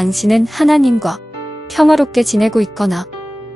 당신은 하나님과 평화롭게 지내고 있거나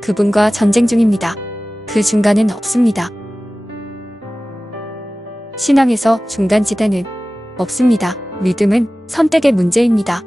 그분과 전쟁 중입니다. 그 중간은 없습니다. 신앙에서 중간지대는 없습니다. 믿음은 선택의 문제입니다.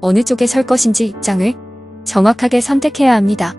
어느 쪽에 설 것인지 입장을 정확하게 선택해야 합니다.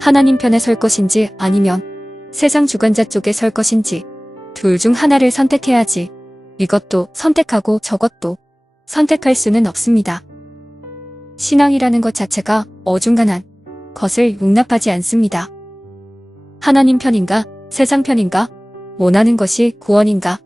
하나님 편에 설 것인지 아니면 세상 주관자 쪽에 설 것인지 둘 중 하나를 선택해야지 이것도 선택하고 저것도 선택할 수는 없습니다. 신앙이라는 것 자체가 어중간한 것을 용납하지 않습니다. 하나님 편인가, 세상 편인가, 원하는 것이 구원인가,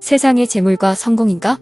세상의 재물과 성공인가,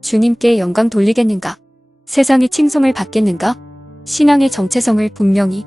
주님께 영광 돌리겠는가, 세상의 칭송을 받겠는가, 신앙의 정체성을 분명히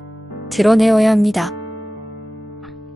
드러내어야 합니다.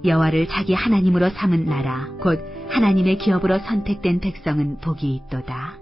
여호와를 자기 하나님으로 삼은 나라 곧 하나님의 기업으로 선택된 백성은 복이 있도다.